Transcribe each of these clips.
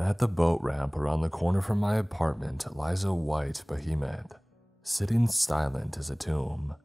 At the boat ramp around the corner from my apartment lies a white behemoth, sitting silent as a tomb.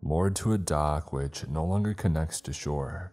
Moored to a dock which no longer connects to shore,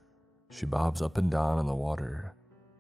she bobs up and down in the water,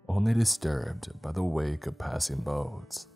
only disturbed by the wake of passing boats.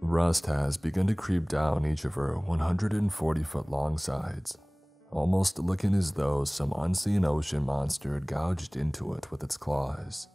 Rust has begun to creep down each of her 140 foot long sides, almost looking as though some unseen ocean monster had gouged into it with its claws,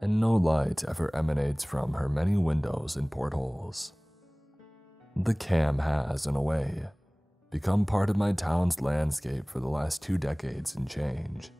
and no light ever emanates from her many windows and portholes. The cam has, in a way, become part of my town's landscape for the last two decades and change,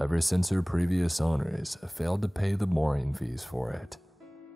ever since her previous owners failed to pay the mooring fees for it,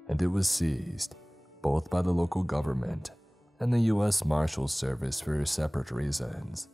and it was seized both by the local government and the US Marshals Service for separate reasons.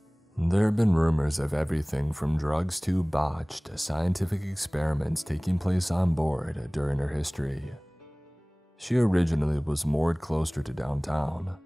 There have been rumors of everything from drugs to botched scientific experiments taking place on board during her history. She originally was moored closer to downtown,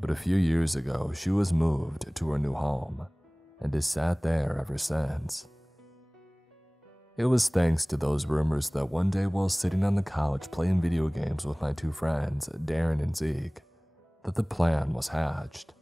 but a few years ago she was moved to her new home and has sat there ever since. It was thanks to those rumors that one day while sitting on the couch playing video games with my two friends, Darren and Zeke, that the plan was hatched.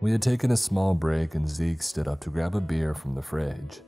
We had taken a small break and Zeke stood up to grab a beer from the fridge.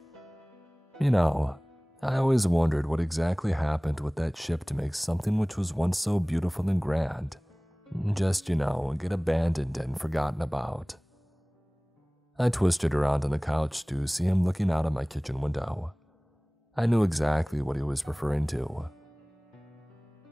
You know, I always wondered what exactly happened with that ship to make something which was once so beautiful and grand just, you know, get abandoned and forgotten about. I twisted around on the couch to see him looking out of my kitchen window. I knew exactly what he was referring to.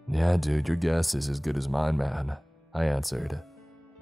Yeah, dude, your guess is as good as mine, man, I answered.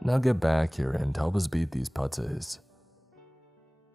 Now get back here and help us beat these putzes.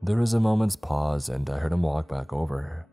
There was a moment's pause and I heard him walk back over.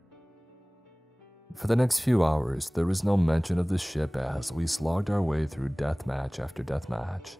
For the next few hours, there was no mention of the ship as we slogged our way through deathmatch after deathmatch.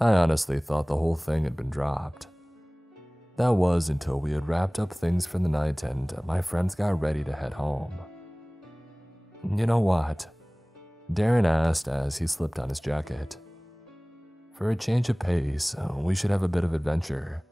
I honestly thought the whole thing had been dropped. That was until we had wrapped up things for the night and my friends got ready to head home. You know what? Darren asked as he slipped on his jacket. For a change of pace, uh, we should have a bit of adventure.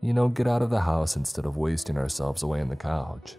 You know, get out of the house instead of wasting ourselves away on the couch.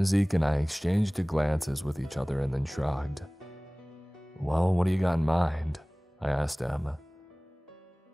Zeke and I exchanged glances with each other and then shrugged. Well, what do you got in mind? I asked him.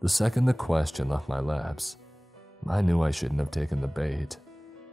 The second the question left my lips, I knew I shouldn't have taken the bait,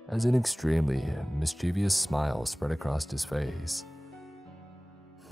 as an extremely mischievous smile spread across his face.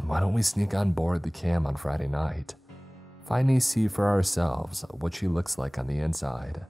Why don't we sneak on board the cam on Friday night? Finally see for ourselves what she looks like on the inside.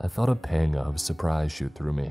I felt a pang of surprise shoot through me.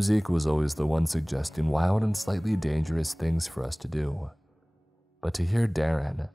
Zeke was always the one suggesting wild and slightly dangerous things for us to do. But to hear Darren,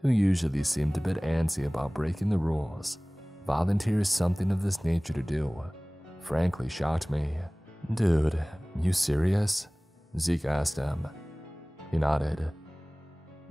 who usually seemed a bit antsy about breaking the rules, volunteer something of this nature to do, frankly shocked me. Dude, you serious? Zeke asked him. He nodded.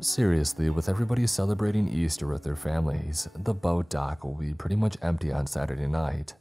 Seriously, with everybody celebrating Easter with their families, the boat dock will be pretty much empty on Saturday night.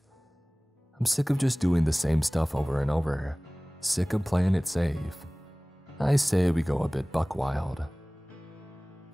I'm sick of just doing the same stuff over and over. Sick of playing it safe. I say we go a bit buck wild.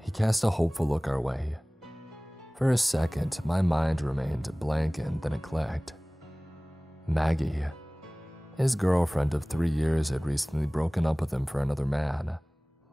He cast a hopeful look our way. For a second, my mind remained blank and then it clicked. Maggie. His girlfriend of three years had recently broken up with him for another man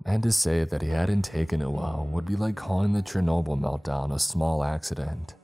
and to say that he hadn't taken it well would be like calling the Chernobyl meltdown a small accident.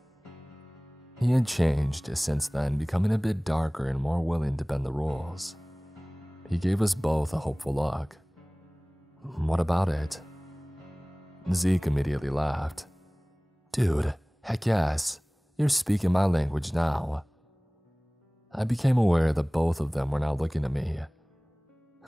He had changed since then, becoming a bit darker and more willing to bend the rules. He gave us both a hopeful look. What about it? Zeke immediately laughed. Dude, heck yes, you're speaking my language now. I became aware that both of them were now looking at me.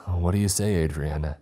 What do you say, Adrian?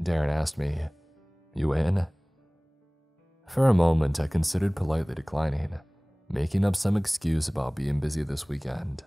Darren asked me, You in? For a moment, I considered politely declining, making up some excuse about being busy this weekend.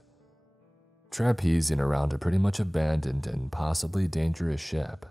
Trapezing around a pretty much abandoned and possibly dangerous ship,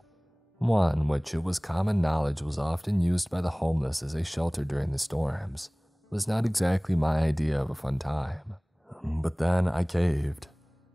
one which it was common knowledge was often used by the homeless as a shelter during the storms, was not exactly my idea of a fun time. But then I caved.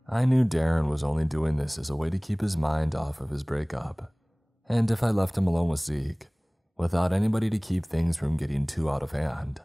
I knew Darren was only doing this as a way to keep his mind off of his breakup and if I left him alone with Zeke, without anybody to keep things from getting too out of hand,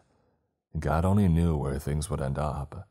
God only knew where things would end up.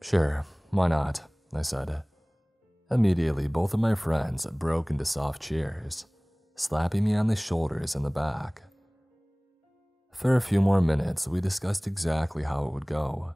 Sure, why not? I said. Immediately, both of my friends broke into soft cheers, slapping me on the shoulders and the back. For a few more minutes, we discussed exactly how it would go.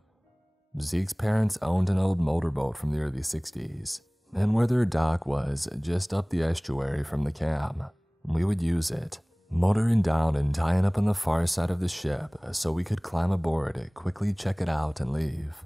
Zeke's parents owned an old motorboat from the early 60s, and where their dock was just up the estuary from the cam, we would use it, motoring down and tying up on the far side of the ship so we could climb aboard, quickly check it out, and leave.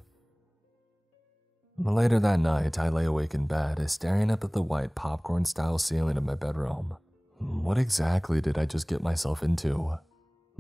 Later that night, I lay awake in bed, staring up at the white popcorn style ceiling of my bedroom. What exactly did I just get myself into?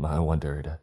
I wondered.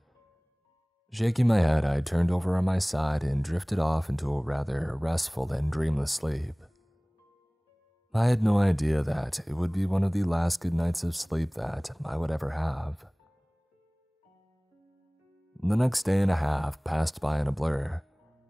Shaking my head, I turned over on my side and drifted off into a rather restful and dreamless sleep. I had no idea that it would be one of the last good nights of sleep that I would ever have. The next day and a half passed by in a blur.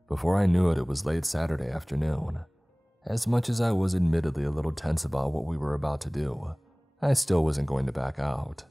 Before I knew it, it was late Saturday afternoon. As much as I was admittedly a little tense about what we were about to do, I still wasn't going to back out.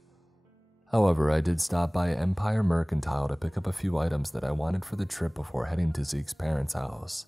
However, I did stop by Empire Mercantile to pick up a few items that I wanted for the trip before heading to Zeke's parents' house.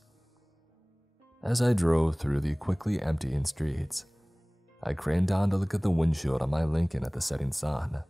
As I drove through the quickly emptying streets, I craned down to look at the windshield on my Lincoln at the setting sun.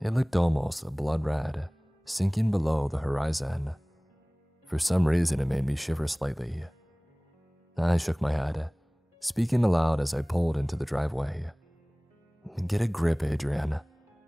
It looked almost blood red, sinking below the horizon. For some reason, it made me shiver slightly. I shook my head, speaking aloud as I pulled into the driveway. Get a grip, Adrian.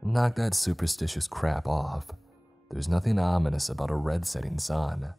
Knock that superstitious crap off. There's nothing ominous about a red setting sun.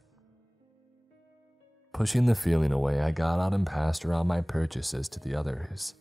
Pushing the feeling away, I got out and passed around my purchases to the others.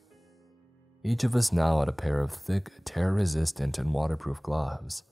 Each of us now had a pair of thick, tear resistant, and waterproof gloves,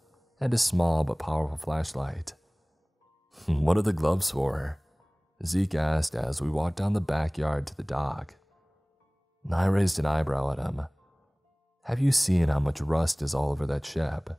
and a small but powerful flashlight. what are the gloves for? Zeke asked as we walked down the backyard to the dock. I raised an eyebrow at him. Have you seen how much rust is all over that ship?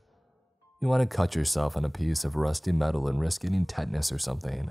You want to cut yourself on a piece of rusty metal and risk getting tetanus or something.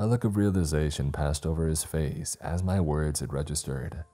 A look of realization passed over his face as my words had registered.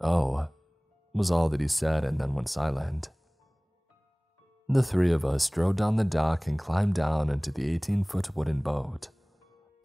Oh, was all that he said and then went silent. The three of us strode down the dock and climbed down into the 18 foot wooden boat.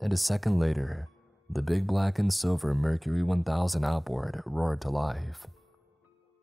And a second later, the big black and silver Mercury 1000 outboard roared to life.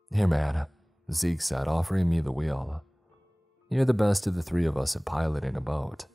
Here, man, Zeke said, offering me the wheel. You're the best of the three of us at piloting a boat.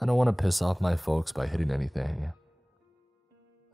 I don't want to piss off my folks by hitting anything.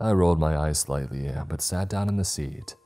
I rolled my eyes slightly, but sat down in the seat,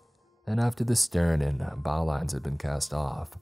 and after the stern and bow lines had been cast off,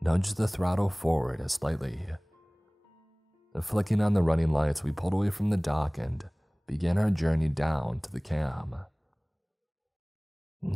nudged the throttle forward slightly. Flicking on the running lights, we pulled away from the dock and began our journey down to the cam.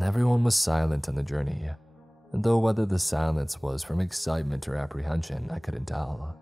Everyone was silent on the journey, though whether the silence was from excitement or apprehension, I couldn't tell.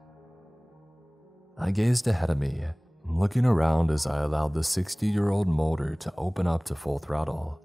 I gazed ahead of me, looking around as I allowed the 60 year old motor to open up to full throttle.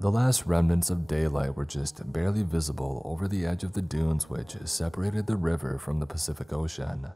The last remnants of daylight were just barely visible over the edge of the dunes which separated the river from the Pacific Ocean.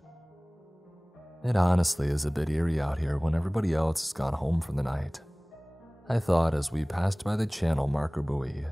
It honestly is a bit eerie out here when everybody else has gone home for the night. I thought as we passed by the channel marker buoy.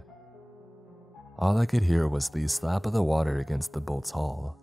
All I could hear was the slap of the water against the boat's hull,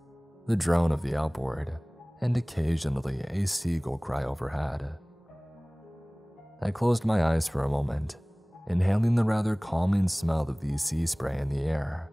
the drone of the outboard, and occasionally a seagull cry overhead. I closed my eyes for a moment inhaling the rather calming smell of the sea spray in the air,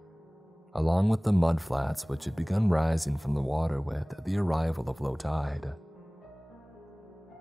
along with the mud flats which had begun rising from the water with the arrival of low tide.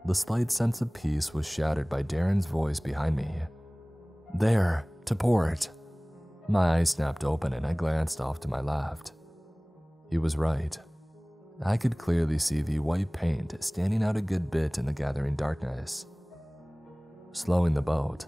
The slight sense of peace was shattered by Darren's voice behind me. There, to port. My eyes snapped open and I glanced off to my left. He was right. I could clearly see the white paint standing out a good bit in the gathering darkness. Slowing the boat,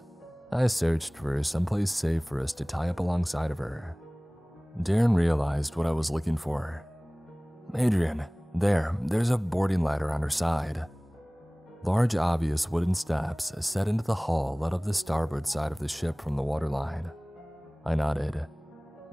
I searched for someplace safe for us to tie up alongside of her. Darren realized what I was looking for. Adrian, there, there's a boarding ladder on her side. Large, obvious wooden steps set into the hull led up the starboard side of the ship from the waterline. I nodded.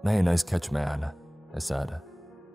Hey, nice catch, man, I said,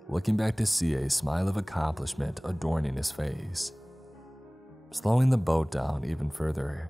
looking back to see a smile of accomplishment adorning his face. Slowing the boat down even further,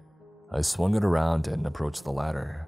I swung it around and approached the ladder.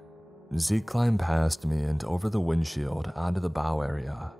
Zeke climbed past me and over the windshield onto the bow area,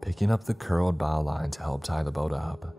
picking up the curled bow line to help tie the boat up.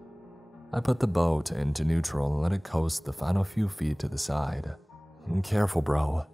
I put the boat into neutral and let it coast the final few feet to the side. Careful, bro.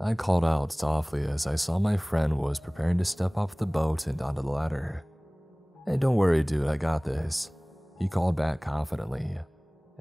I called out softly as I saw my friend was preparing to step off the boat and onto the ladder. Hey, don't worry, dude, I got this. He called back confidently,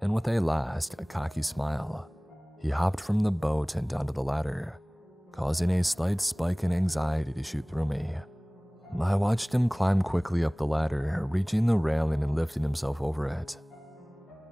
and with a last, cocky smile, he hopped from the boat and onto the ladder, causing a slight spike in anxiety to shoot through me. I watched him climb quickly up the ladder, reaching the railing and lifting himself over it.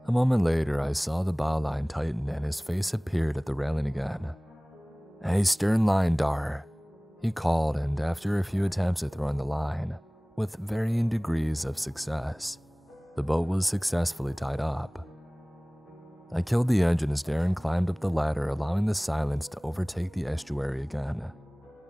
A moment later, I saw the bow line tighten and his face appeared at the railing again. Hey, stern line, Dar, he called, and after a few attempts at throwing the line, with varying degrees of success, the boat was successfully tied up. I killed the engine as Darren climbed up the ladder, allowing the silence to overtake the estuary again.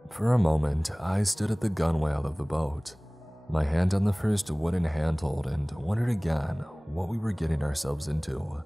For a moment, I stood at the gunwale of the boat, my hand on the first wooden handhold, and wondered again what we were getting ourselves into.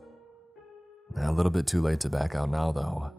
A little bit too late to back out now, though.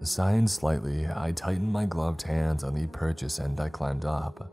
Sighing slightly, I tightened my gloved hands on the purchase and I climbed up.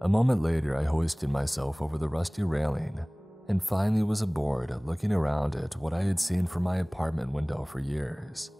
A moment later, I hoisted myself over the rusty railing and finally was aboard, looking around at what I had seen from my apartment window for years.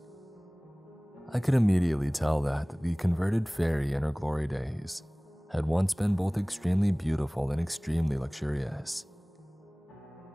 I could immediately tell that the converted ferry in her glory days had once been both extremely beautiful and extremely luxurious.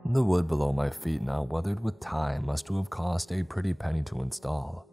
The wood below my feet, now weathered with time, must have cost a pretty penny to install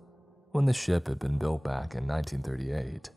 when the ship had been built back in 1938,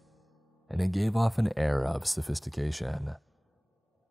and it gave off an air of sophistication.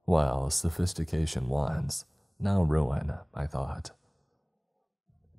Well, sophistication once, now ruin, I thought.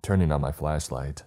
Turning on my flashlight,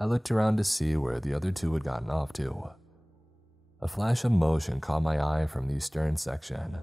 I looked around to see where the other two had gotten off to. A flash of motion caught my eye from the stern section,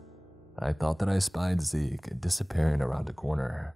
and I thought that I spied Zeke disappearing around a corner,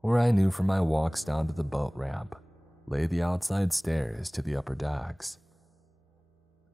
where I knew from my walks down to the boat ramp lay the outside stairs to the upper decks.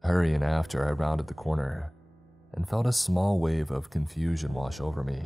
Hurrying after, I rounded the corner and felt a small wave of confusion wash over me.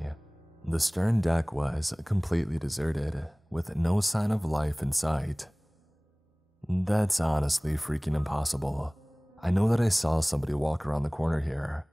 The stern deck was completely deserted, with no sign of life in sight. That's honestly freaking impossible. I know that I saw somebody walk around the corner here.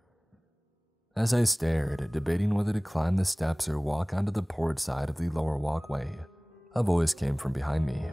As I stared, debating whether to climb the steps or walk onto the port side of the lower walkway, a voice came from behind me,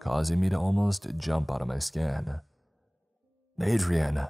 causing me to almost jump out of my skin. Adrian!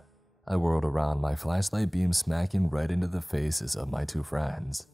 I whirled around, my flashlight beam smacking right into the faces of my two friends.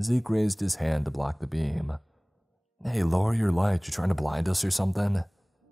Zeke raised his hand to block the beam. Hey, lower your light, you trying to blind us or something?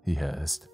He hissed.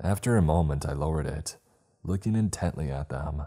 After a moment, I lowered it, looking intently at them.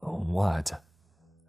What?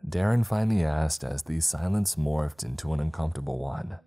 Darren finally asked as the silence morphed into an uncomfortable one.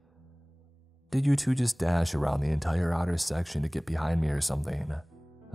Did you two just dash around the entire outer section to get behind me or something?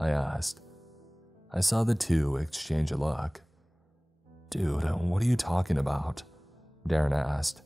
I asked. I saw the two exchange a look. Dude, what are you talking about? Darren asked.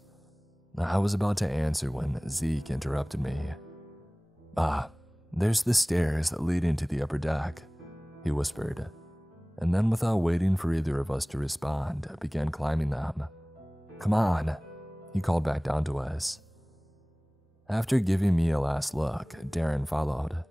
I was about to answer when Zeke interrupted me. Ah, there's the stairs leading to the upper deck, he whispered, and then without waiting for either of us to respond, began climbing them. Come on, he called back down to us. After giving me a last look, Darren followed.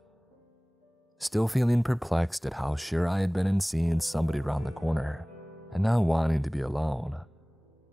Still feeling perplexed at how sure I had been in seeing somebody round the corner, and now wanting to be alone,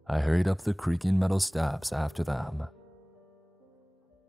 I hurried up the creaking metal steps after them.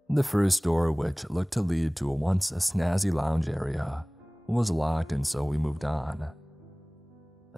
The first door, which looked to lead to a once a snazzy lounge area, was locked and so we moved on.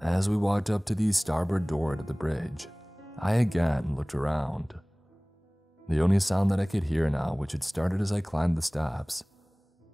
As we walked up to the starboard door to the bridge, I again looked around. The only sound that I could hear now, which had started as I climbed the steps,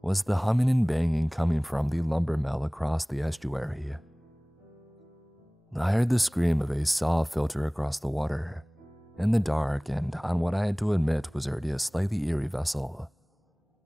was the humming and banging coming from the lumber mill across the estuary. I heard the scream of a saw filter across the water, in the dark, and on what I had to admit was already a slightly eerie vessel.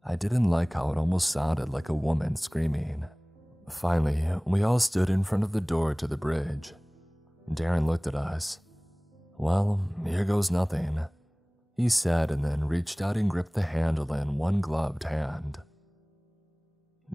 I didn't like how it almost sounded like a woman screaming. Finally, we all stood in front of the door to the bridge. Darren looked at us. Well, here goes nothing, he said, and then reached out and gripped the handle in one gloved hand.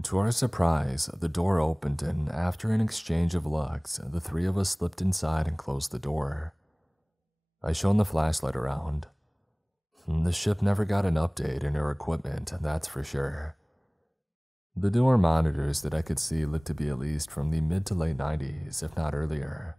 To our surprise, the door opened, and after an exchange of looks, the three of us slipped inside and closed the door. I shone the flashlight around. The ship never got an update in her equipment, that's for sure. The door monitors that I could see looked to be at least from the mid to late 90s, if not earlier.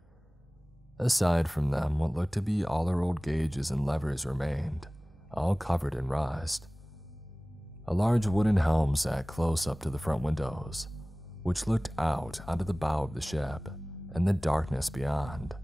Aside from them, what looked to be all our old gauges and levers remained, all covered in rust. A large wooden helm sat close up to the front windows, which looked out onto the bow of the ship and the darkness beyond.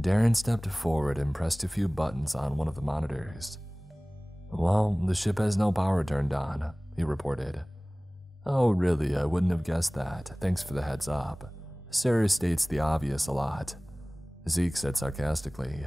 Darren stepped forward and pressed a few buttons on one of the monitors. Well, the ship has no power turned on, he reported. Oh, really? I wouldn't have guessed that. Thanks for the heads up. Sarah states the obvious a lot. Zeke said sarcastically.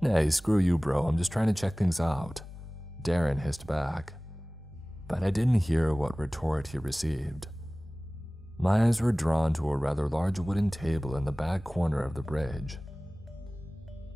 Hey, screw you, bro. I'm just trying to check things out. Darren hissed back. But I didn't hear what retort he received. My eyes were drawn to a rather large wooden table in the back corner of the bridge.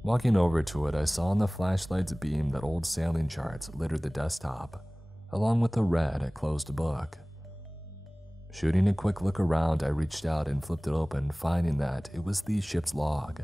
Walking over to it, I saw in the flashlight's beam that old sailing charts littered the desktop, along with a red, closed book. Shooting a quick look around, I reached out and flipped it open, finding that it was the ship's log.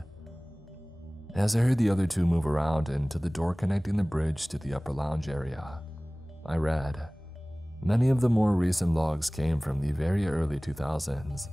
As I heard the other two move around and to the door connecting the bridge to the upper lounge area, I read, Many of the more recent logs came from the very early 2000s.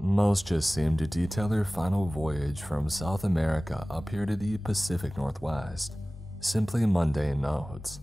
Most just seemed to detail their final voyage from South America up here to the Pacific Northwest. Simply mundane notes.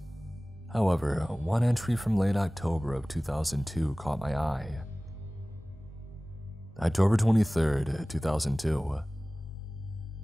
However, one entry from late October of 2002 caught my eye. October 23rd, 2002.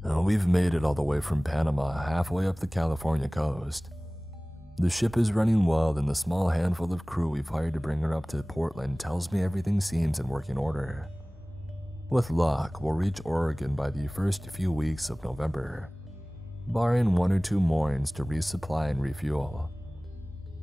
Uh, we've made it all the way from Panama, halfway up the California coast. The ship is running well, and the small handful of crew we've hired to bring her up to Portland tells me everything seems in working order. With luck, we'll reach Oregon by the first few weeks of November, barring one or two moorings to resupply and refuel.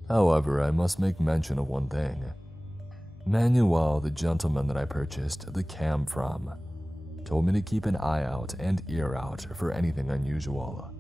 However, I must make mention of one thing. Manuel, the gentleman that I purchased the cam from, told me to keep an eye out and ear out for anything unusual.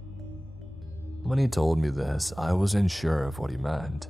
When he told me this, I wasn't sure of what he meant.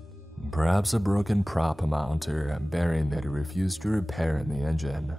Perhaps a broken prop mounter bearing that he refused to repair in the engine.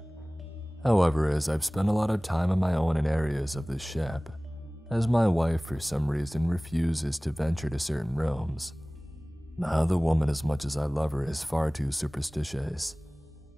However, as I've spent a lot of time on my own in areas of the ship, as my wife for some reason refuses to venture to certain rooms, now, the woman, as much as I love her, is far too superstitious.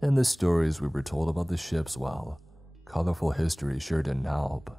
And the stories we were told about the ships, well, colorful history sure didn't help.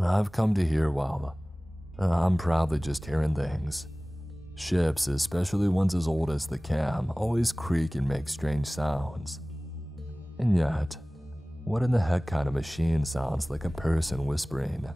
I've come to hear, well, uh, I'm proudly just hearing things. Ships, especially ones as old as the Cam, always creak and make strange sounds. And yet, what in the heck kind of machine sounds like a person whispering,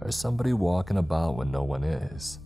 or somebody walking about when no one is?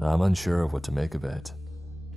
I'm unsure of what to make of it,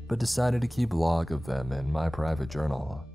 but decided to keep log of them in my private journal.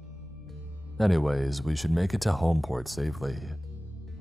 Anyways, we should make it to Homeport safely.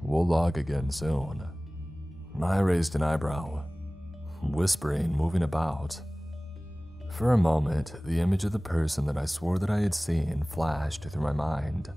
We'll log again soon. I raised an eyebrow, whispering, moving about. For a moment, the image of the person that I swore that I had seen flashed through my mind.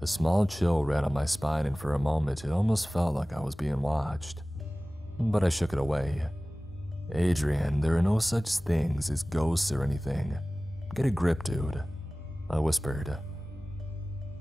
A small chill ran up my spine, and for a moment it almost felt like I was being watched. But I shook it away Adrian, there are no such things as ghosts or anything. Get a grip, dude. I whispered.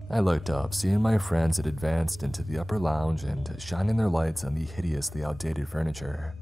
I looked up, seeing my friends had advanced into the upper lounge and shining their lights on the hideously outdated furniture.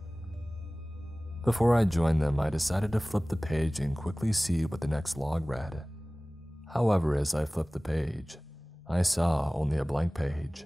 Before I joined them, I decided to flip the page and quickly see what the next log read. However, as I flipped the page, I saw only a blank page.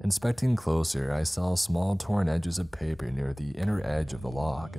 Inspecting closer, I saw small torn edges of paper near the inner edge of the log.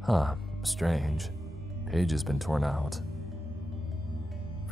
Huh, strange. Page has been torn out.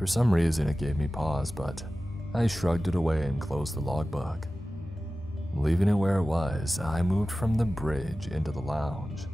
For some reason, it gave me pause, but I shrugged it away and closed the logbook. Leaving it where it was, I moved from the bridge into the lounge.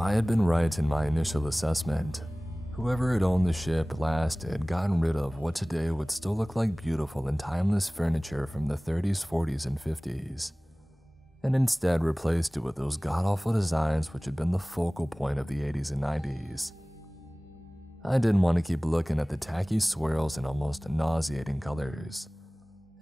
I had been right in my initial assessment. Whoever had owned the ship last had gotten rid of what today would still look like beautiful and timeless furniture from the 30s, 40s, and 50s, and instead replaced it with those god awful designs which had been the focal point of the 80s and 90s. I didn't want to keep looking at the tacky swirls and almost nauseating colors,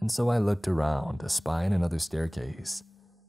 and so I looked around, spying another staircase,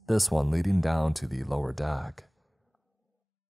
this one leading down to the lower deck.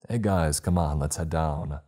Hey guys, come on, let's head down.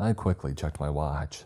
I quickly checked my watch.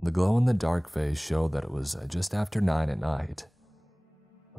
The glow in the dark face showed that it was just after 9 at night.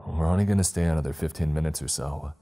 We're only going to stay another 15 minutes or so,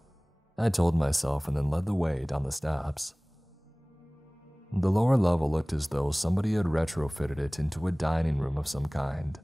I told myself and then led the way down the steps. The lower level looked as though somebody had retrofitted it into a dining room of some kind.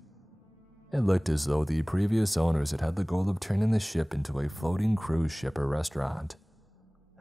It looked as though the previous owners had had the goal of turning the ship into a floating cruise ship or restaurant.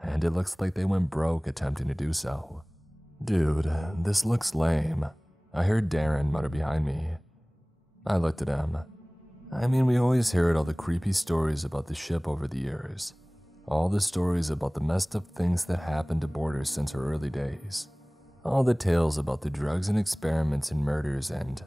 and it looks like they went broke attempting to do so. Dude, this looks lame. I heard Darren mutter behind me. I looked at him. I mean, we always heard all the creepy stories about the ship over the years. All the stories about the messed up things that happened to boarders since her early days. All the tales about the drugs and experiments and murders, and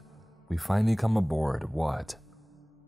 we finally come aboard. What?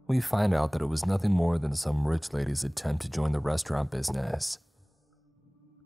We find out that it was nothing more than some rich lady's attempt to join the restaurant business.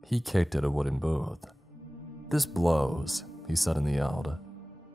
He kicked at a wooden booth. This blows, he suddenly yelled.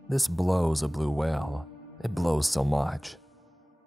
This blows a blue whale. It blows so much.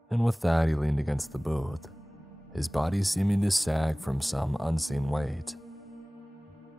And with that, he leaned against the booth, his body seeming to sag from some unseen weight.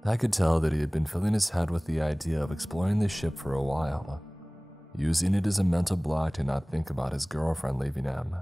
I could tell that he had been filling his head with the idea of exploring the ship for a while, using it as a mental block to not think about his girlfriend leaving him.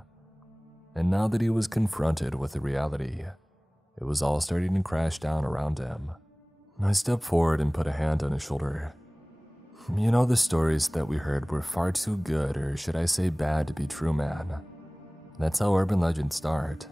And now that he was confronted with the reality, it was all starting to crash down around him. I stepped forward and put a hand on his shoulder. You know, the stories that we heard were far too good, or should I say bad, to be true, man. That's how urban legends start.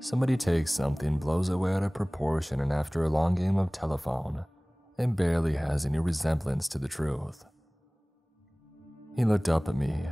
Somebody takes something, blows it way out of proportion, and after a long game of telephone, it barely has any resemblance to the truth. He looked up at me,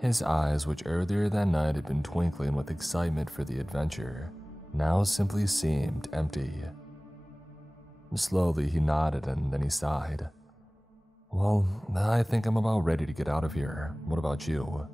his eyes, which earlier that night had been twinkling with excitement for the adventure, now simply seemed empty. Slowly, he nodded and then he sighed. Well, I think I'm about ready to get out of here. What about you?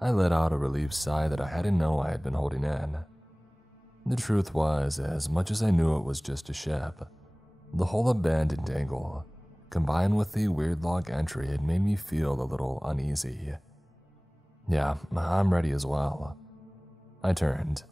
I let out a relieved sigh that I hadn't known I had been holding in. The truth was, as much as I knew it was just a ship, the whole abandoned angle, combined with the weird log entry, had made me feel a little uneasy. Yeah, I'm ready as well. I turned.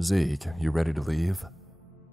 Zeke, you ready to leave?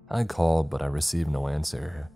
I called, but I received no answer.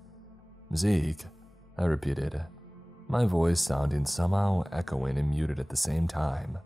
Zeke, I repeated, my voice sounding somehow echoing and muted at the same time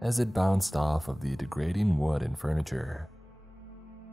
as it bounced off of the degrading wood and furniture.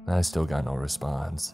I still got no response.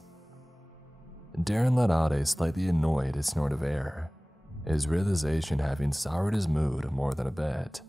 Darren let out a slightly annoyed snort of air, his realization having soured his mood more than a bit.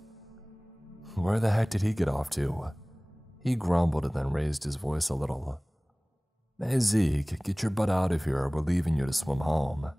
Where the heck did he get off to? He grumbled and then raised his voice a little. Hey Zeke, get your butt out of here or we're leaving you to swim home.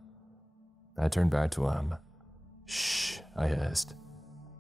I turned back to him. Shh, I hissed,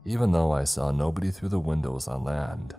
even though I saw nobody through the windows on land,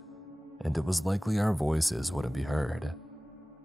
and it was likely our voices wouldn't be heard.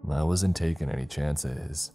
I wasn't taking any chances,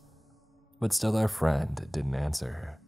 but still our friend didn't answer.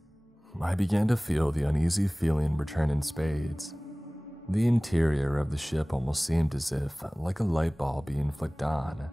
I began to feel the uneasy feeling return in spades. The interior of the ship almost seemed as if, like a light bulb being flicked on,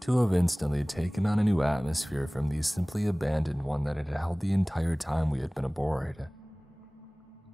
to have instantly taken on a new atmosphere from the simply abandoned one that it had held the entire time we had been aboard.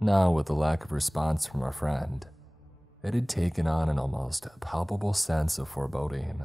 Now, with the lack of response from our friend, it had taken on an almost palpable sense of foreboding.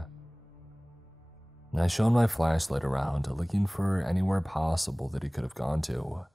I shone my flashlight around, looking for anywhere possible that he could have gone to.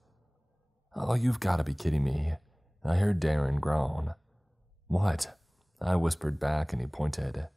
Oh, you've got to be kidding me. I heard Darren groan. What? I whispered back and he pointed.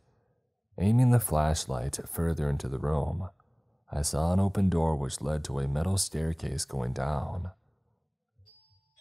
Aiming the flashlight further into the room, I saw an open door which led to a metal staircase going down.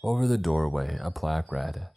Over the doorway, a plaque read,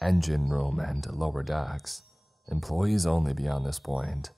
Engine room and lower decks. Employees only beyond this point.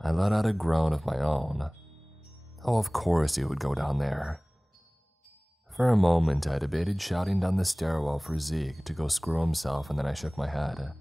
I let out a groan of my own. Oh, of course he would go down there. For a moment, I debated shouting down the stairwell for Zeke to go screw himself, and then I shook my head.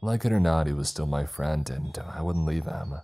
Like it or not, he was still my friend, and I wouldn't leave him.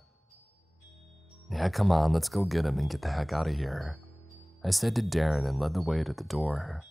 Yeah, come on, let's go get him and get the heck out of here. I said to Darren and led the way to the door.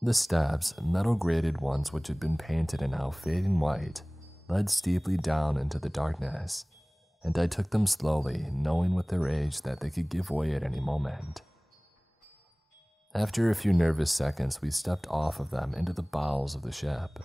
The steps, metal grated ones which had been painted and now fading white, led steeply down into the darkness, and I took them slowly, knowing with their age that they could give way at any moment. After a few nervous seconds, we stepped off of them into the bowels of the ship.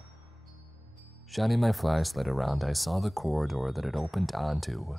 Shining my flashlight around, I saw the corridor that it opened onto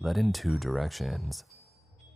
led in two directions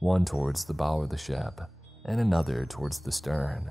one towards the bow of the ship, and another towards the stern,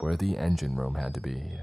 where the engine room had to be.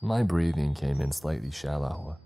My breathing came in slightly shallow.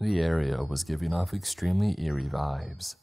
The area was giving off extremely eerie vibes.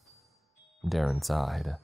Darren sighed.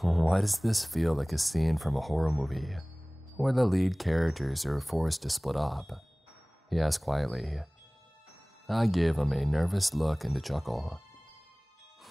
Why does this feel like a scene from a horror movie, where the lead characters are forced to split up? He asked quietly. I gave him a nervous look and a chuckle.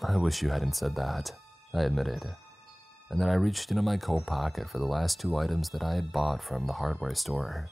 I wish you hadn't said that, I admitted. And then I reached into my coat pocket for the last two items that I had bought from the hardware store.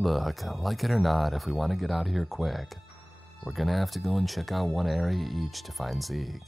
Look, like it or not, if we want to get out of here quick, we're gonna have to go and check out one area each to find Zeke.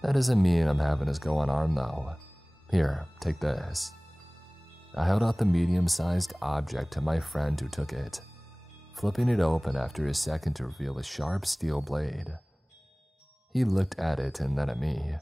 That doesn't mean I'm having us go unarmed though. Here, take this. I held out the medium sized object to my friend who took it, flipping it open after a second to reveal a sharp steel blade. He looked at it and then at me.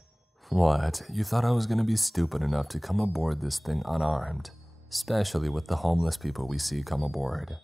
What, you thought I was gonna be stupid enough to come aboard this thing unarmed, especially with the homeless people we see come aboard?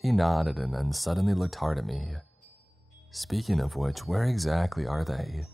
He nodded and then suddenly looked hard at me. Speaking of which, where exactly are they?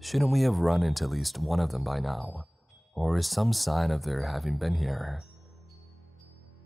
Shouldn't we have run into at least one of them by now? Or is some sign of their having been here?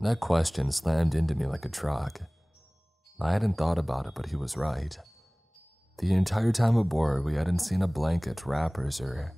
That question slammed into me like a truck. I hadn't thought about it, but he was right. The entire time aboard, we hadn't seen a blanket, wrappers, or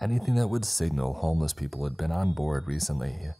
anything that would signal homeless people had been on board recently.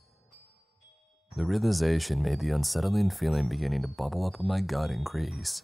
The realization made the unsettling feeling beginning to bubble up in my gut increase,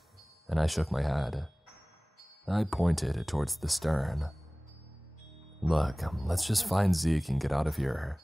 and I shook my head. I pointed towards the stern. Look, let's just find Zeke and get out of here.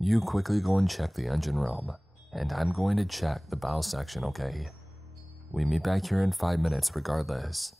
You quickly go and check the engine room, and I'm going to check the bow section, okay? We meet back here in five minutes regardless.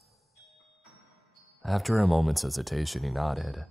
After a moment's hesitation, he nodded,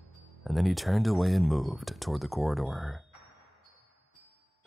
and then he turned away and moved toward the corridor.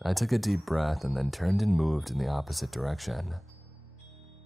I took a deep breath and then turned and moved in the opposite direction.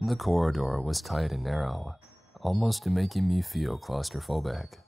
The corridor was tight and narrow, almost making me feel claustrophobic.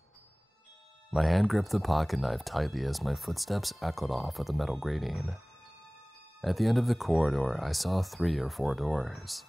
My hand gripped the pocket knife tightly as my footsteps echoed off of the metal grating. At the end of the corridor, I saw three or four doors.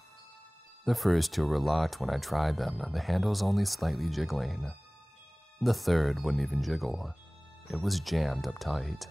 The first two were locked when I tried them, the handles only slightly jiggling. The third wouldn't even jiggle. It was jammed up tight.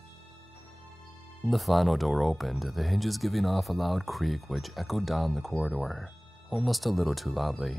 The final door opened, the hinges giving off a loud creak which echoed down the corridor, almost a little too loudly.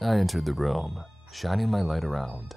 I entered the room, shining my light around.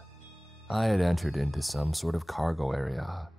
I had entered into some sort of cargo area.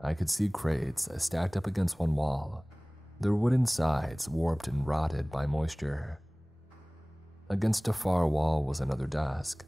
I could see crates stacked up against one wall, their wooden sides warped and rotted by moisture. Against a far wall was another desk,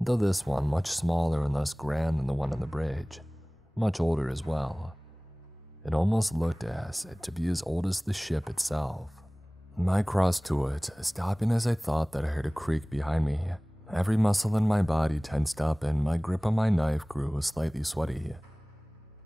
though this one much smaller and less grand than the one on the bridge, much older as well. It almost looked as to be as old as the ship itself. I crossed to it, stopping as I thought that I heard a creak behind me. Every muscle in my body tensed up and my grip on my knife grew slightly sweaty.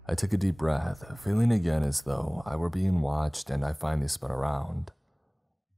I took a deep breath, feeling again as though I were being watched and I finally spun around.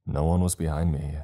No one was behind me.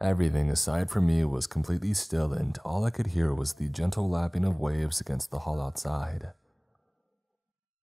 Everything aside from me was completely still and all I could hear was the gentle lapping of waves against the hull outside.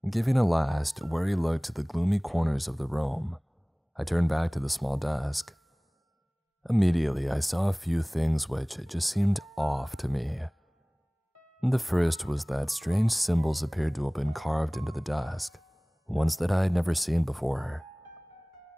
Giving a last, wary look to the gloomy corners of the room, I turned back to the small desk. Immediately, I saw a few things which just seemed off to me. The first was that strange symbols appeared to have been carved into the desk, ones that I had never seen before.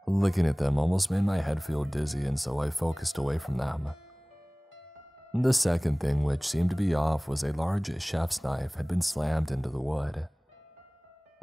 Looking at them almost made my head feel dizzy, and so I focused away from them. The second thing which seemed to be off was a large chef's knife had been slammed into the wood.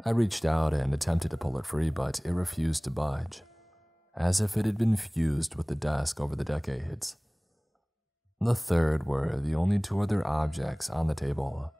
I reached out and attempted to pull it free, but it refused to budge, as if it had been fused with the desk over the decades. The third were the only two other objects on the table.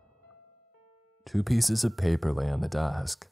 Two pieces of paper lay on the desk.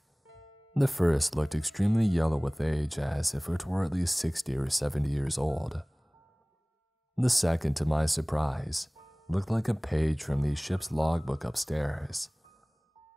The first looked extremely yellow with age, as if it were at least 60 or 70 years old. The second, to my surprise, looked like a page from the ship's logbook upstairs.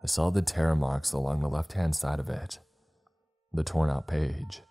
I saw the tear marks along the left hand side of it, the torn out page.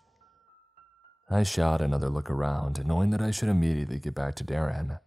I shot another look around, knowing that I should immediately get back to Darren.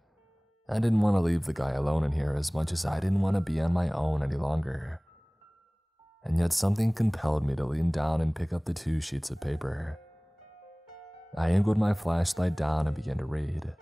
I didn't want to leave the guy alone in here as much as I didn't want to be on my own any longer. And yet something compelled me to lean down and pick up the two sheets of paper. I angled my flashlight down and began to read.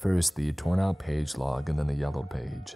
First the torn out page log and then the yellowed page.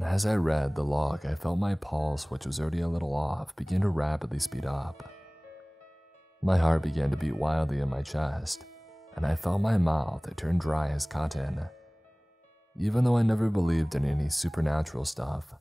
As I read the log, I felt my pulse, which was already a little off, begin to rapidly speed up. My heart began to beat wildly in my chest, and I felt my mouth turn dry as cotton. Even though I never believed in any supernatural stuff,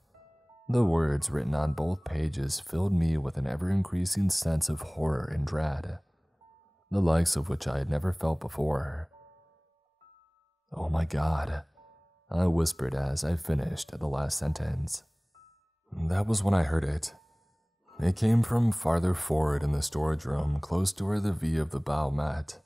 the words written on both pages filled me with an ever increasing sense of horror and dread, the likes of which I had never felt before. Oh my god, I whispered as I finished the last sentence. That was when I heard it. It came from farther forward in the storage room, close to where the V of the bow met.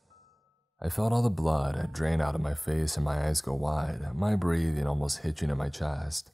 I felt all the blood drain out of my face and my eyes go wide, my breathing almost hitching in my chest.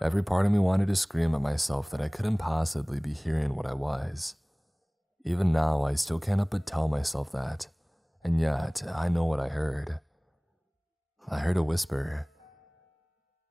Every part of me wanted to scream at myself that I couldn't possibly be hearing what I was. Even now, I still cannot but tell myself that, and yet I know what I heard. I heard a whisper.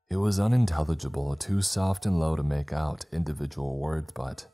It was unintelligible, too soft and low to make out individual words, but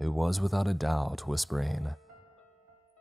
it was without a doubt whispering.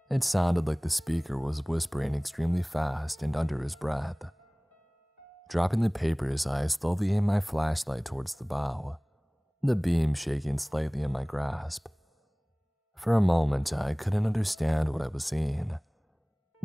It sounded like the speaker was whispering extremely fast and under his breath. Dropping the papers, I slowly aimed my flashlight towards the bow, the beam shaking slightly in my grasp. For a moment, I couldn't understand what I was seeing.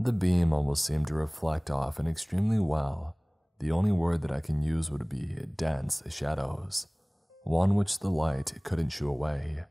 The beam almost seemed to reflect off and extremely well. The only word that I can use would be dense shadows, one which the light couldn't shoo away.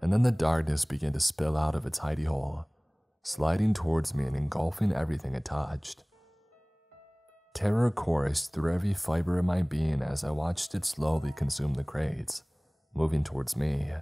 And then the darkness began to spill out of its hidey hole, sliding towards me and engulfing everything it touched. Terror coursed through every fiber of my being as I watched it slowly consume the crates, moving towards me.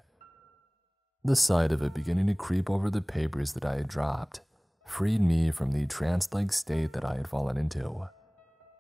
The sight of it beginning to creep over the papers that I had dropped freed me from the trance like state that I had fallen into,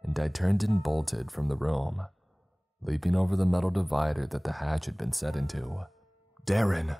and I turned and bolted from the room, leaping over the metal divider that the hatch had been set into. Darren!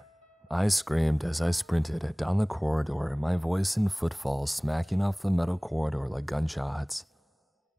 I screamed as I sprinted down the corridor, my voice and footfalls smacking off the metal corridor like gunshots.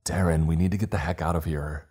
Darren, we need to get the heck out of here.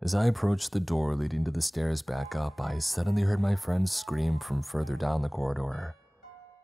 As I approached the door leading to the stairs back up, I suddenly heard my friend scream from further down the corridor.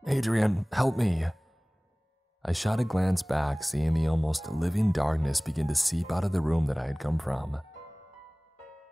Adrian, help me! I shot a glance back, seeing the almost living darkness begin to seep out of the room that I had come from.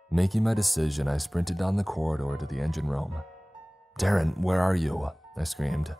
Making my decision, I sprinted down the corridor to the engine room. Darren, where are you? I screamed.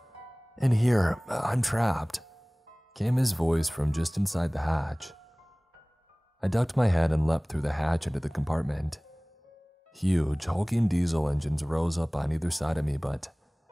In here, I'm trapped, came his voice from just inside the hatch. I ducked my head and leapt through the hatch into the compartment. Huge, hulking diesel engines rose up on either side of me, but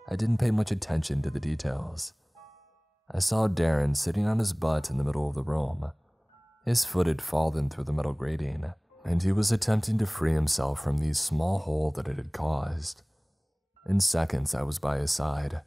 I didn't pay much attention to the details. I saw Darren sitting on his butt in the middle of the room. His foot had fallen through the metal grating, and he was attempting to free himself from the small hole that it had caused. In seconds, I was by his side.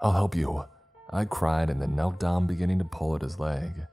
I'll help you, I cried and then knelt down, beginning to pull at his leg.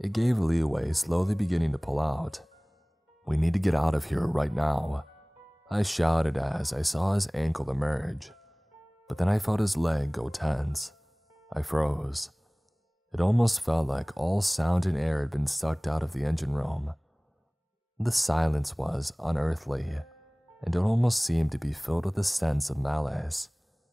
It gave leeway, slowly beginning to pull out. We need to get out of here right now. I shouted as I saw his ankle emerge, but then I felt his leg go tense. I froze. It almost felt like all sound and air had been sucked out of the engine room. The silence was unearthly, and it almost seemed to be filled with a sense of malice.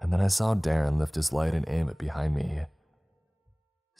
And then I saw Darren lift his light and aim it behind me.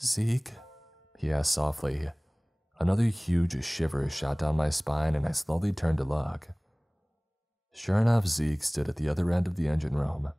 Zeke? He asked softly. Another huge shiver shot down my spine, and I slowly turned to look. Sure enough, Zeke stood at the other end of the engine room,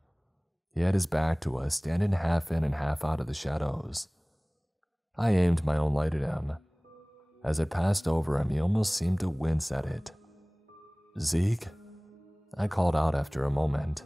he had his back to us, standing half in and half out of the shadows. I aimed my own light at him. As it passed over him, he almost seemed to wince at it. Zeke? I called out after a moment.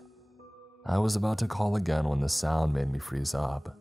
I was about to call again when the sound made me freeze up,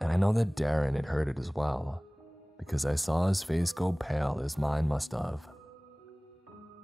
and I know that Darren had heard it as well, because I saw his face go pale as mine must have.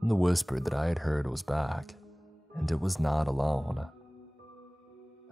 The whisper that I had heard was back, and it was not alone.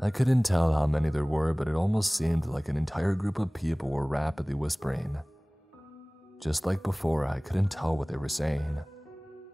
I couldn't tell how many there were, but it almost seemed like an entire group of people were rapidly whispering. Just like before, I couldn't tell what they were saying,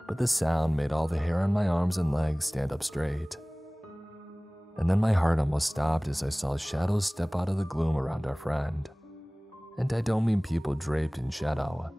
but the sound made all the hair on my arms and legs stand up straight. And then my heart almost stopped as I saw shadows step out of the gloom around our friend. And I don't mean people draped in shadow,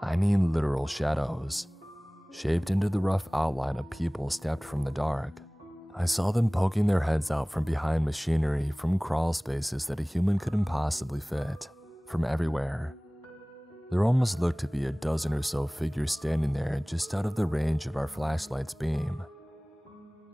I mean literal shadows, shaped into the rough outline of people stepped from the dark. I saw them poking their heads out from behind machinery from crawl spaces that a human couldn't possibly fit, from everywhere. There almost looked to be a dozen or so figures standing there just out of the range of our flashlight's beam.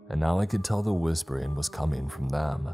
And now I could tell the whispering was coming from them.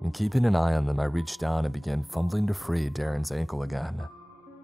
And keeping an eye on them, I reached down and began fumbling to free Darren's ankle again.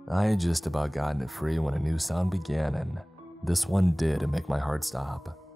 I had just about gotten it free when a new sound began, and this one did make my heart stop.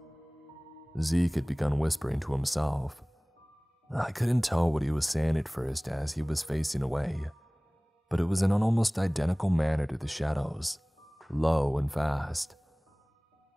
Zeke had begun whispering to himself. I couldn't tell what he was saying at first as he was facing away, but it was in an almost identical manner to the shadows, low and fast.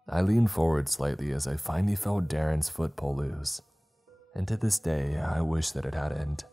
I leaned forward slightly as I finally felt Darren's foot pull loose, and to this day I wish that it hadn't,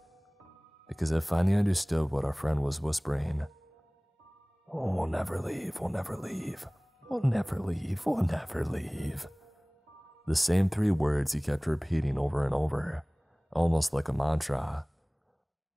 because I finally understood what our friend was whispering. Oh, we'll never leave, we'll never leave, we'll never leave, we'll never leave. The same three words he kept repeating over and over, almost like a mantra.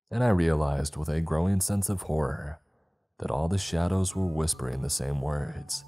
And I realized with a growing sense of horror that all the shadows were whispering the same words.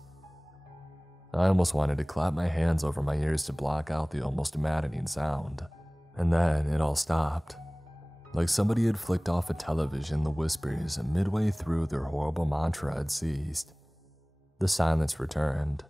I almost wanted to clap my hands over my ears to block out the almost maddening sound. And then it all stopped. Like somebody had flicked off a television, the whispers midway through their horrible mantra had ceased. The silence returned.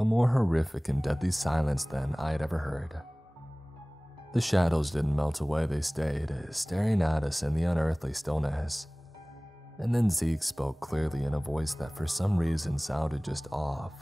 A more horrific and deadly silence than I had ever heard. The shadows didn't melt away, they stayed, staring at us in the unearthly stillness. And then Zeke spoke clearly in a voice that for some reason sounded just off.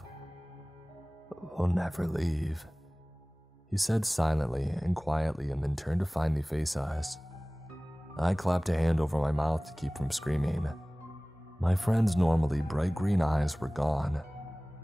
We'll never leave. He said silently and quietly and then turned to finally face us. I clapped a hand over my mouth to keep from screaming. My friend's normally bright green eyes were gone,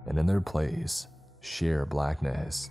and in their place, sheer blackness.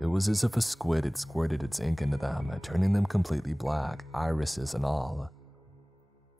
It was as if a squid had squirted its ink into them, turning them completely black, irises and all.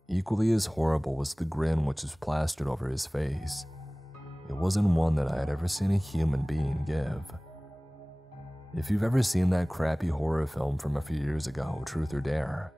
Equally as horrible was the grin which was plastered over his face. It wasn't one that I had ever seen a human being give. If you've ever seen that crappy horror film from a few years ago, Truth or Dare,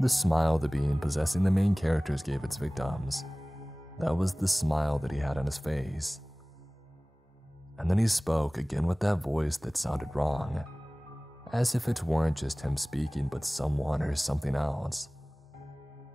the smile the being possessing the main characters gave its victims. That was the smile that he had on his face. And then he spoke again with that voice that sounded wrong, as if it weren't just him speaking but someone or something else.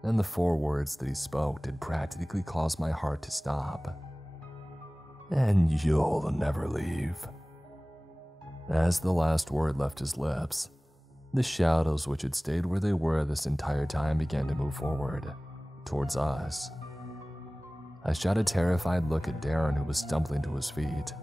And the four words that he spoke did practically cause my heart to stop. And you'll never leave. As the last word left his lips, the shadows which had stayed where they were this entire time began to move forward, towards us. I shot a terrified look at Darren, who was stumbling to his feet.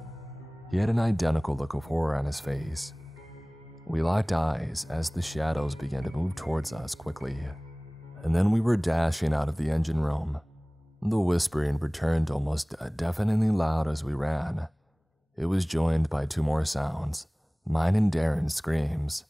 He had an identical look of horror on his face. We locked eyes as the shadows began to move towards us quickly, and then we were dashing out of the engine room. The whispering returned almost deafeningly loud as we ran. It was joined by two more sounds mine and Darren's screams.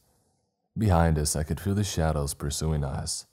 Behind us, I could feel the shadows pursuing us.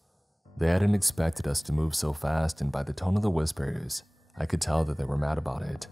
They hadn't expected us to move so fast, and by the tone of the whispers, I could tell that they were mad about it.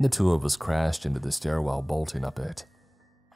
The two of us crashed into the stairwell, bolting up it.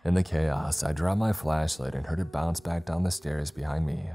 In the chaos, I dropped my flashlight and heard it bounce back down the stairs behind me.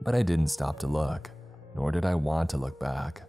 But I didn't stop to look, nor did I want to look back.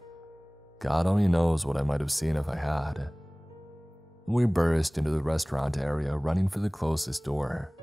God only knows what I might have seen if I had. We burst into the restaurant area, running for the closest door.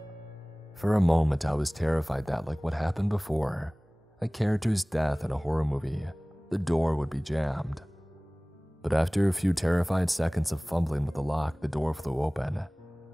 For a moment, I was terrified that, like what happened before, a character's death in a horror movie, the door would be jammed. But after a few terrified seconds of fumbling with the lock, the door flew open,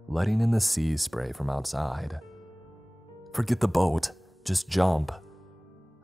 letting in the sea spray from outside. Forget the boat, just jump.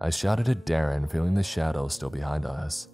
I shouted at Darren, feeling the shadows still behind us.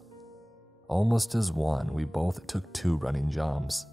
Almost as one, we both took two running jumps.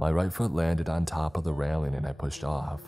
My right foot landed on top of the railing and I pushed off.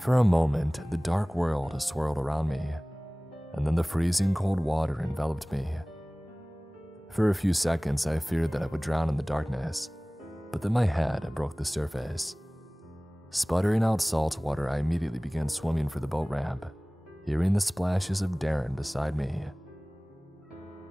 For a moment, the dark world swirled around me, and then the freezing cold water enveloped me. For a few seconds, I feared that I would drown in the darkness, but then my head broke the surface. Sputtering out salt water, I immediately began swimming for the boat ramp, hearing the splashes of Darren beside me.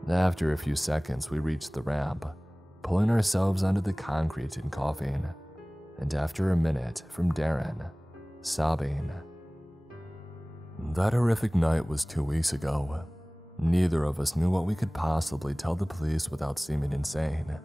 After a few seconds, we reached the ramp, pulling ourselves onto the concrete and coughing, and after a minute, from Darren, sobbing. That horrific night was two weeks ago. Neither of us knew what we could possibly tell the police without seeming insane,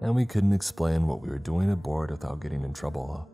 and we couldn't explain what we were doing aboard without getting in trouble.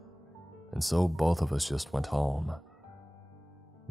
And so both of us just went home.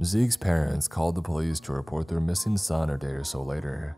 Zeke's parents called the police to report their missing son a day or so later.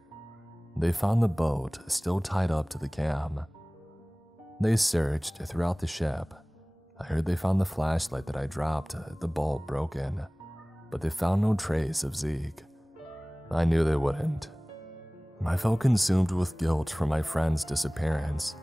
They found the boat still tied up to the cam. They searched throughout the ship, I heard they found the flashlight that I dropped, the bulb broken, but they found no trace of Zeke. I knew they wouldn't. I felt consumed with guilt for my friend's disappearance.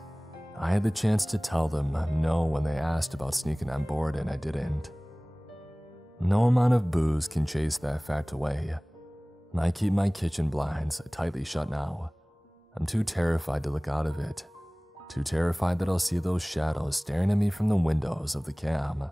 I had the chance to tell them no when they asked about sneaking on board, and I didn't. No amount of booze can chase that fact away. I keep my kitchen blinds tightly shut now. I'm too terrified to look out of it, too terrified that I'll see those shadows staring at me from the windows of the cam.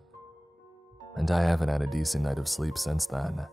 And I haven't had a decent night of sleep since then.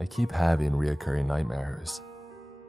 I keep having reoccurring nightmares.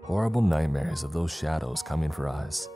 Horrible nightmares of those shadows coming for us.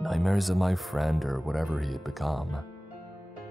Nightmares of my friend or whatever he had become.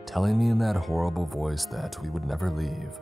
Telling me in that horrible voice that we would never leave,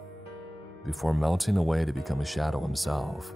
before melting away to become a shadow himself.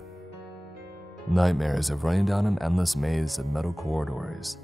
Nightmares of running down an endless maze of metal corridors,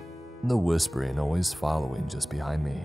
the whispering always following just behind me.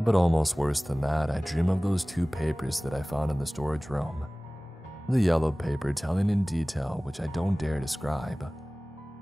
But almost worse than that, I dream of those two papers that I found in the storage room. The yellow paper telling in detail, which I don't dare describe,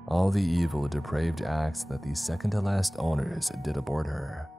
all the evil, depraved acts that the second to last owners did aboard her.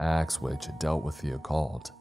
Acts which dealt with the occult,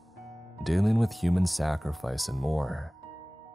dealing with human sacrifice and more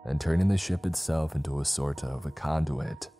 and turning the ship itself into a sort of a conduit.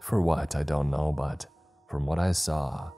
For what, I don't know, but from what I saw,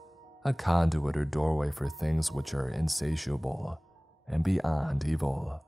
a conduit or doorway for things which are insatiable and beyond evil.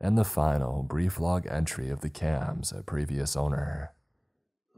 And the final brief log entry of the cam's a previous owner.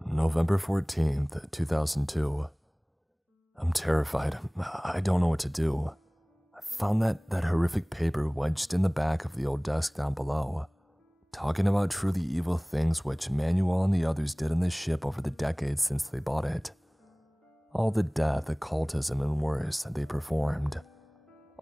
November 14th, 2002. I'm terrified. I don't know what to do. I found that, that horrific paper wedged in the back of the old desk down below talking about truly evil things which Manuel and the others did in this ship over the decades since they bought it. All the death, occultism, and worse that they performed,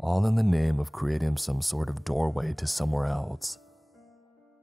all in the name of creating some sort of doorway to somewhere else.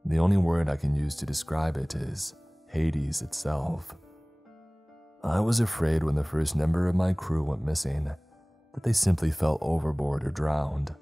The only word I can use to describe it is Hades itself. I was afraid when the first member of my crew went missing that they simply fell overboard or drowned.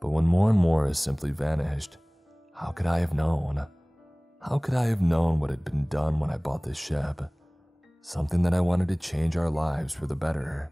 But when more and more has simply vanished, how could I have known? How could I have known what had been done when I bought this ship? Something that I wanted to change our lives for the better.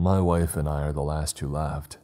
My wife and I are the last two left.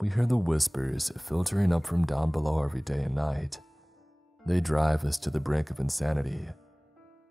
We hear the whispers filtering up from down below every day and night. They drive us to the brink of insanity.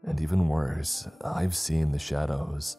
And even worse, I've seen the shadows,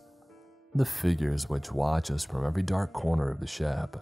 the figures which watch us from every dark corner of the ship.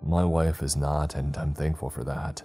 My wife is not, and I'm thankful for that.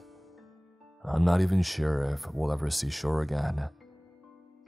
I'm not even sure if we'll ever see shore again.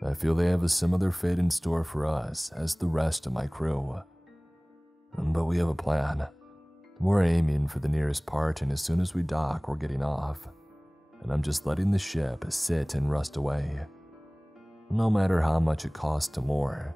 I feel they have a similar fate in store for us as the rest of my crew. But we have a plan. We're aiming for the nearest part, and as soon as we dock, we're getting off. And I'm just letting the ship sit and rust away. No matter how much it costs to moor,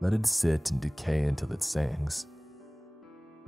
let it sit and decay until it sinks.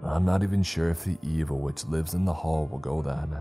I'm not even sure if the evil which lives in the hall will go then,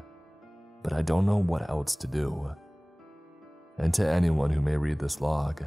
but I don't know what else to do. And to anyone who may read this log,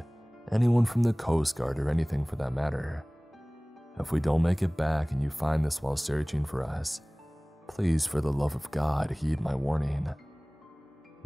anyone from the Coast Guard or anything for that matter, if we don't make it back and you find this while searching for us, please, for the love of God, heed my warning.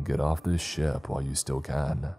Get off this ship while you still can.